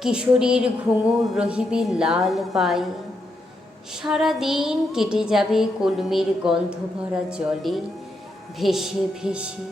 কিশোরীর ঘুঙুর রহিবে লাল পায়ে। সারাদিন কেটে যাবে কলমের গন্ধ ভরা জলে ভেসে ভেসে।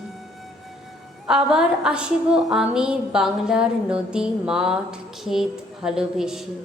আবার আসিব আমি বাংলার নদী মাঠ ক্ষেত ভালোবেসে।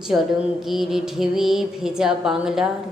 জলঙ্গির ঢেউয়ে ভেজা বাংলার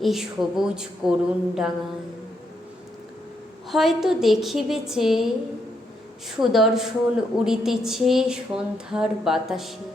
এই সবুজ করুণ ডাঙায়। হয়তো দেখিবে চেয়ে সুদর্শন উড়িতেছে সন্ধ্যার বাতাসে।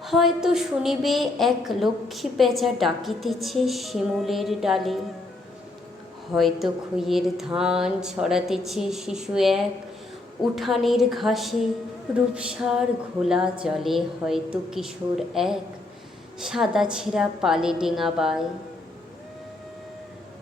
হয়তো শুনিবে এক লক্ষ্মী পেঁচা ডাকিতেছে শিমুলের ডালে। হয়তো খইয়ের ধান ছড়াতেছে শিশু এক উঠানের ঘাসে। রূপসার ঘোলা জলে হয়তো কিশোর এক সাদা ছেঁড়া পালে ডেঙাবায়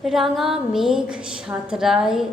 রাঙা মেঘ সাঁতরায়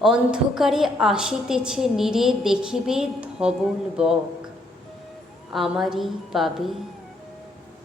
অন্ধকারে আসিতেছে নীরে, দেখিবে ধবল বক। আমারই পাবে,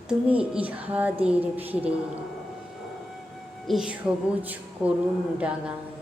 তুমি ইহাদের ফিরে এ সবুজ করুণ ডাঙায়।